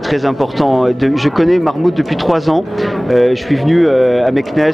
très important. je connais Marmoud depuis trois ans. je suis venu à Meknes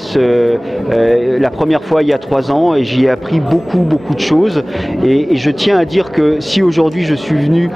la première fois il y a trois ans et j'y ai appris beaucoup, beaucoup de choses. Et, je tiens à dire que si aujourd'hui je suis venu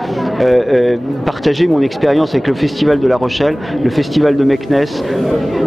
partager mon expérience avec le Festival de La Rochelle, le Festival de Meknes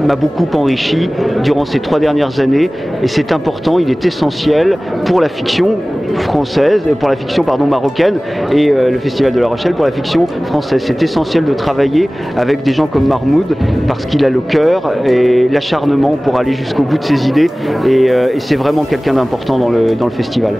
m'a beaucoup enrichi durant ces trois dernières années et c'est important, il est essentiel pour la fiction française, pour la fiction pardon, marocaine et euh, le Festival de La Rochelle pour la fiction française. C'est essentiel de travailler avec des gens comme Marmoud parce qu'il a le cœur et l'acharnement pour aller jusqu'au bout de ses idées et, euh, c'est vraiment quelqu'un d'important dans le festival.